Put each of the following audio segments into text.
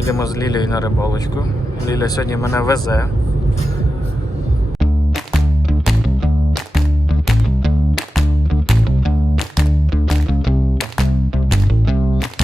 Їдемо з Лілею на рибалочку. Ліля сьогодні мене везе.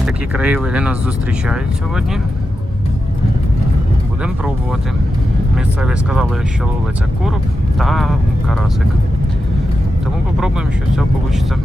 Такі краєвиди нас зустрічають сьогодні. Будемо пробувати. Місцеві сказали, що ловиться короб та карасик. Тому попробуємо, що з цього вийде.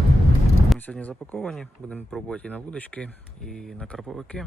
Ми сьогодні запаковані, будемо пробувати і на вудочки, і на карповики.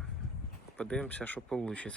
Подивимося, що вийде.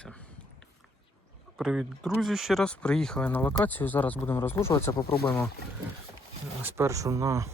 Привіт, друзі, ще раз. Приїхали на локацію. Зараз будемо розлужуватися. Попробуємо спершу на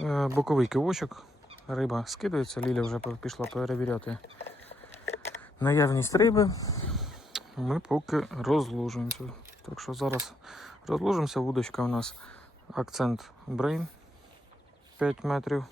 е, боковий кивочок. Риба скидається, Ліля вже пішла перевіряти наявність риби. Ми поки розложуємося. Так що зараз розложимося. Вудочка у нас акцент Brain 5 метрів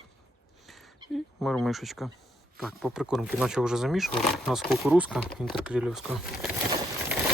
і мармишечка. Так, по прикормці почав вже замішувати. У нас кукурузка інтеркрілівська.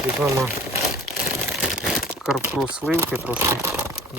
Візьмемо карпро сливки трошки.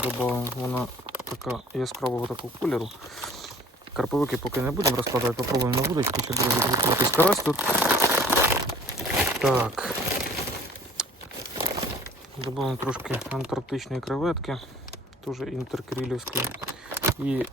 Добавимо, вона така яскравого такого кольору. Карповики поки не будемо розкладати, попробуємо на вудочку, чи буде карась тут. Так. Добавимо трошки антарктичної креветки, теж інтеркрілівської. І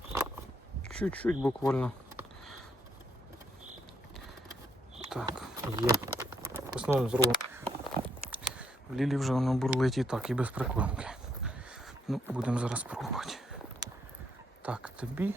чуть-чуть буквально. Так, є. В основному зробимо. В Лілі вже воно бурлить і так, і без прикормки. Ну, будемо зараз пробувати. Так, тобі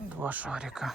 два шарика.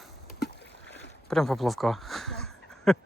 Прям поплавка.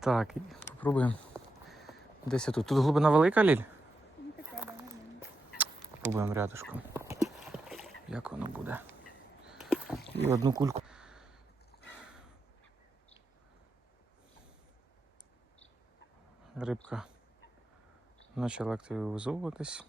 Так, і попробуємо. Десь я тут. Тут глибина велика, Ліль? Попробуємо рядышком. Як воно буде. І одну кульку. Рибка почала активізовуватись.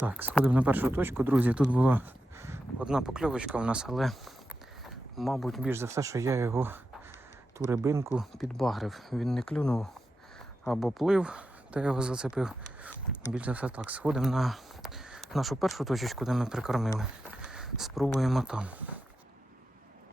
Так, сходимо на першу точку, друзі. Тут була одна покльовочка у нас, але, мабуть, більш за все, що я його ту рибинку підбагрив. Він не клюнув або плив, та його зацепив. Більш за все так. Сходимо на нашу першу точечку, де ми прикормили. Спробуємо там.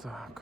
Так.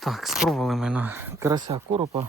Так, спробували ми на карася коропа.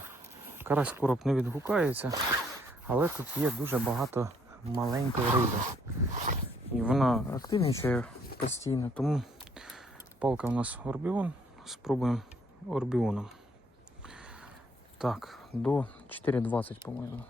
Карась короб не відгукається, але тут є дуже багато маленької риби. І вона активнічає постійно, тому палка у нас орбіон. Спробуємо орбіоном. Так, до 4,20, по-моєму.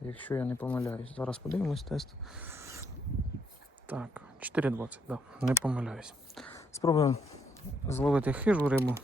Якщо я не помиляюсь. Зараз подивимось тест. Так, 4,20, так, да, не помиляюсь. Спробуємо зловити хижу рибу.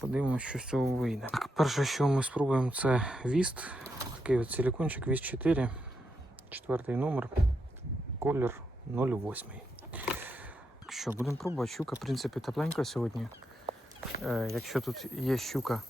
Подивимося, що з цього вийде. Так, перше, що ми спробуємо, це віст. Такий от силікончик віст 4, четвертий номер, колір 08. Так Що, будемо пробувати. Щука, в принципі, тепленька сьогодні. Е, якщо тут є щука.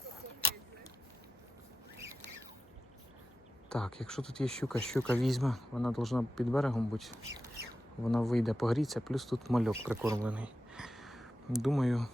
Так, якщо тут є щука, щука візьме, вона повинна під берегом бути. Вона вийде погріться, плюс тут мальок прикормлений. Думаю,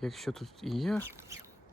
Якщо тут і є,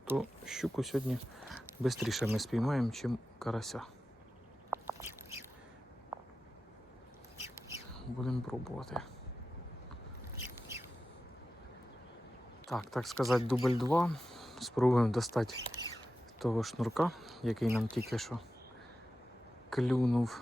то щуку сьогодні швидше ми спіймаємо, ніж карася. Будемо пробувати. Так, так сказати, дубль 2. Спробуємо достати того шнурка, який нам тільки що клюнув.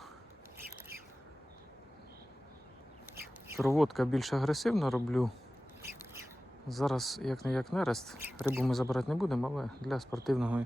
Проводка більш агресивно роблю. Зараз, як не як нерест, рибу ми забирати не будемо, але для спортивного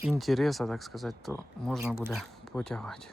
інтересу, так сказати, то можна буде потягати.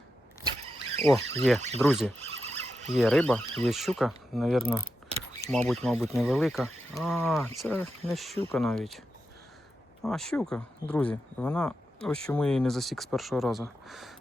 О, є, друзі. Є риба, є щука, навірно, мабуть, мабуть, невелика. А, це не щука навіть. А, щука, друзі, вона ось чому я її не засік з першого разу.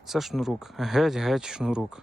Це шнурук. Геть-геть шнурук.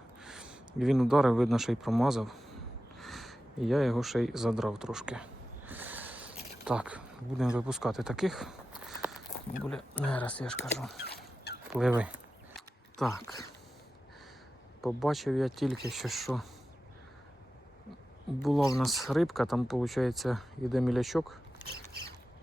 Він ударив, видно, ще й промазав. І я його ще й задрав трошки. Так, будемо випускати таких. Буде неraz, я ж кажу. Пливи. Так. Побачив я тільки що, що була в нас рибка, там, виходить, йде мілячок.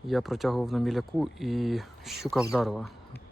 Я протягував на міляку і щука вдарила.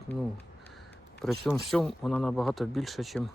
Ну, при цьому всьому вона набагато більша, ніж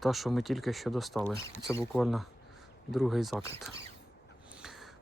та, що ми тільки що достали. Це буквально другий закид.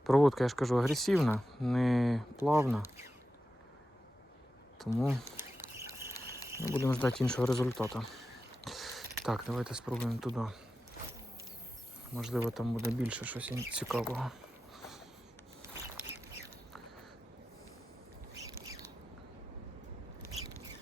Проводка, я ж кажу, агресивна, не плавна. Тому ну, будемо ждати іншого результату. Так, давайте спробуємо туди. Можливо, там буде більше щось цікавого.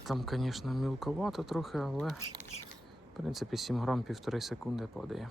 Там, звісно, мілковато трохи, але в принципі 7 грам півтори секунди падає.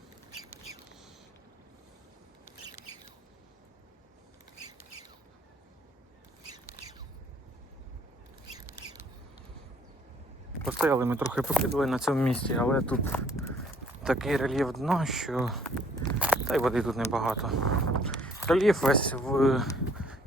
Постояли ми трохи покидали на цьому місці, але тут такий рельєф дна, що та й води тут небагато. Рельєф весь в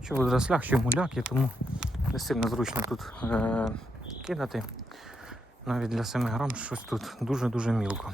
чи в водорослях, чи в мулякі, тому не сильно зручно тут е- кидати. Навіть для 7 грам щось тут дуже-дуже мілко.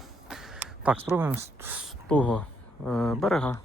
Так, спробуємо з, з того е, берега.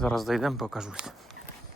Зараз дійдемо, покажусь.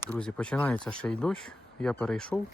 Друзі, починається ще й дощ. Я перейшов.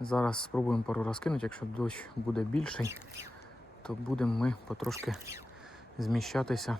Зараз спробуємо пару раз кинути. Якщо дощ буде більший, то будемо ми потрошки зміщатися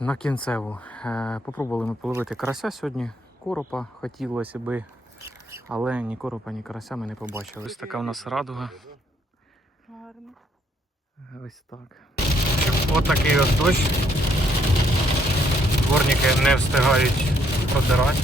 на кінцеву. Е, попробували ми половити карася сьогодні. Коропа хотілося би, але ні коропа, ні карася ми не побачили. Ось така у нас радуга. Гарно. Ось так. Ось такий от дощ. Дворники не встигають протирати.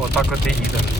Отак от і їдемо.